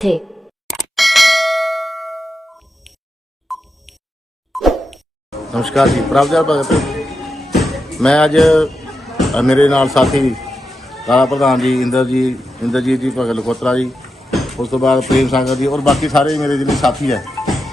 थे ਨਮਸਕਾਰ ਜੀ ਪ੍ਰਭਜੋਤ ਭਗਤ। ਮੈਂ ਅੱਜ ਅ, ਮੇਰੇ ਨਾਲ ਸਾਥੀ ਤਾਰਾ ਪ੍ਰਧਾਨ ਜੀ ਇੰਦਰ ਜੀ ਇੰਦਰਜੀਤ ਜੀ ਭਗਤ ਲਖੋਤਰਾ ਜੀ ਉਸ ਤੋਂ ਬਾਅਦ ਪ੍ਰੇਮ ਸਾਗਰ ਜੀ ਔਰ ਬਾਕੀ ਸਾਰੇ ਮੇਰੇ ਜਿਹੜੇ ਸਾਥੀ ਹੈ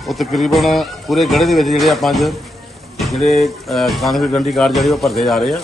ਉਹ ਤਕਰੀਬਨ ਪੂਰੇ ਗੜੇ ਦੇ ਵਿੱਚ ਜਿਹੜੇ ਆਪਾਂ ਅੱਜ ਜਿਹੜੇ ਅ, ਕਾਂਗਰਸ ਗੰਡੀ ਕਾਰਡ ਜਿਹੜੇ ਉਹ ਭਰਦੇ ਜਾ ਰਹੇ ਆ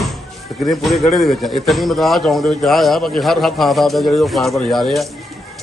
ਤਕਰੀਬਨ ਪੂਰੇ ਗੜੇ ਦੇ ਵਿੱਚ ਇੱਥੇ ਨਹੀਂ ਮਤਲਬ ਆਹ ਚੌਂਕ ਦੇ ਵਿੱਚ ਆ ਆ ਬਾਕੀ ਹਰ ਹਰ ਥਾਂ ਥਾਂ ਤੇ ਜਿਹੜੇ ਉਹ ਕਾਰਡ ਭਰੇ ਜਾ ਰਹੇ ਆ।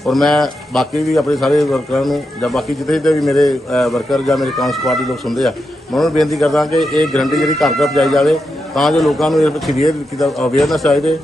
ਔਰ ਮੈਂ ਬਾਕੀ ਵੀ ਆਪਣੇ ਸਾਰੇ ਵਰਕਰਾਂ ਨੂੰ ਜਾਂ ਬਾਕੀ ਜਿੱਥੇ ਜਿੱਥੇ ਵੀ ਮੇਰੇ ਵਰਕਰ ਜਾਂ ਮੇਰੇ ਕਾਂਗਰਸ ਪਾਰਟੀ ਲੋਕ ਸੁਣਦੇ ਆ, ਮੈਂ ਉਹਨਾਂ ਨੂੰ ਬੇਨਤੀ ਕਰਦਾ ਕਿ ਇਹ ਗਰੰਟੀ ਜਿਹੜੀ ਘਰ ਘਰ ਪਹੁੰਚਾਈ ਜਾਵੇ, ਤਾਂ ਜੋ ਲੋਕਾਂ ਨੂੰ ਇਸ ਵਿੱਚ ਕਲੀਅਰ ਕੀਤਾ ਅਵੇਅਰਨੈਸ ਆਏ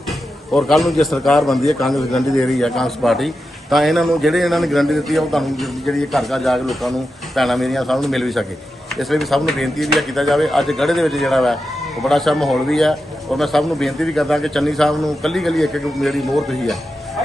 ਔਰ ਕੱਲ ਨੂੰ ਜੇ ਸਰਕਾਰ ਬਣਦੀ ਹੈ, ਕਾਂਗਰਸ ਗਰੰਟੀ ਦੇ ਰਹੀ ਹੈ, ਕਾਂਗਰਸ ਪਾਰਟੀ, ਤਾਂ ਇਹਨਾਂ ਨੂੰ ਜਿਹੜੇ ਇਹਨਾਂ ਨੇ ਗਰੰਟੀ ਦਿੱਤੀ ਹੈ ਉਹ ਤੁਹਾਨੂੰ ਜਿਹੜੀ ਇਹ ਘਰ ਘਰ ਜਾ ਕੇ ਲੋਕਾਂ ਨੂੰ ਭੈਣਾਂ ਮੇਰੀਆਂ ਸਭ ਨੂੰ ਮਿਲ ਵੀ ਸਕੇ। ਇਸ ਲਈ ਵੀ ਸਭ ਨੂੰ ਬੇਨਤੀ ਵੀ ਆ ਕੀਤਾ ਜਾਵੇ, ਅੱਜ ਗੜੇ ਦੇ ਵਿੱਚ ਜਿਹੜਾ ਵਾ, ਉਹ ਬੜਾ ਅੱਛਾ ਮਾਹੌਲ ਵੀ ਹੈ ਔਰ ਮੈਂ ਸਭ ਨੂੰ ਬੇਨਤੀ ਵੀ ਕਰਦਾ ਕਿ ਚੰਨੀ ਸਾਹਿਬ ਨੂੰ ਕੱਲੀ ਕੱਲੀ ਇੱਕ ਇੱਕ ਜਿਹੜੀ ਮੋਹਰ ਤੁਸੀਂ ਆ,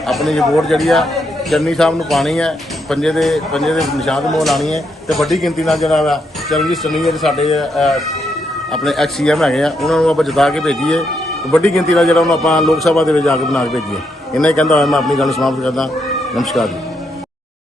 ਆਪਣੀ ਵੋਟ ਜਿਹੜੀ ਆ ਚੰਨੀ ਸਾਹਿਬ ਨੂੰ ਪਾਣੀ ਹੈ ਪੰਜੇ ਦੇ ਪੰਜੇ ਦੇ ਨਿਸ਼ਾਨ ਮੋਹ ਲਾਣੀ ਹੈ ਤੇ ਵੱਡੀ ਗਿਣਤੀ ਨਾਲ ਜਿਹੜਾ ਵਾ ਚਰਨਜੀਤ ਚੰਨੀ ਜਿਹੜੇ ਸਾਡੇ ਅਹ, ਆਪਣੇ ਐਕਸੀਐਮ ਹੈਗੇ ਆ ਉਹਨਾਂ ਨੂੰ ਆਪਾਂ ਜਿਤਾ ਕੇ ਭੇਜੀਏ। ਵੱਡੀ ਗਿਣਤੀ ਨਾਲ ਜਿਹੜਾ ਉਹਨੂੰ ਆਪਾਂ ਲੋਕ ਸਭਾ ਦੇ ਵਿੱਚ ਜਾ ਕੇ ਬਣਾ ਕੇ ਭੇਜੀਏ। ਇੰਨਾ ਹੀ ਕਹਿੰਦਾ ਹੋਇਆ ਮੈਂ ਆਪਣੀ ਗੱਲ ਸਮਾਪਤ ਕਰਦਾ। ਨਮਸਕਾਰ ਜੀ।